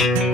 ป้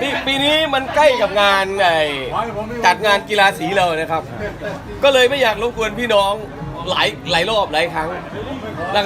ปีปีนี้มันใกล้กับงานไอ้จัดงานกีฬาสีเรานะครับ ก็เลยไม่อยากรบกวนพี่น้องหลายหลายรอบหลายครั้ง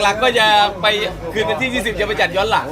หลักๆก็จะไปคืนวันที่ 20 จะไปจัดย้อนหลัง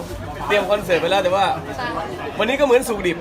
เตรียมคอนเสิร์ตไปแล้วแต่ว่า วันนี้ก็เหมือนสุกดิบ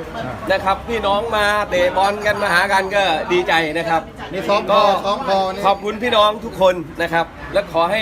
นะครับ พี่น้องมาเตะบอลกันมาหากันก็ดีใจนะครับนี่ซ้อมพก็อซ้อมพอนี่ขอบคุณพี่น้องทุกคนนะครับ และขอให้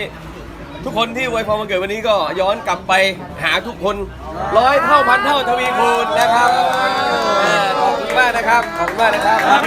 ทุกคนที่อวยพรวันเกิดวันนี้ก็ย้อนกลับไปหาทุกคนร้อยเท่าพันเท่าทวีคูณนะครับขอบคุณมากนะครับ ขอบคุณมากนะครับ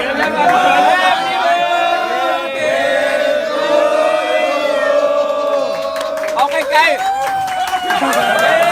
เอาใกล้ๆ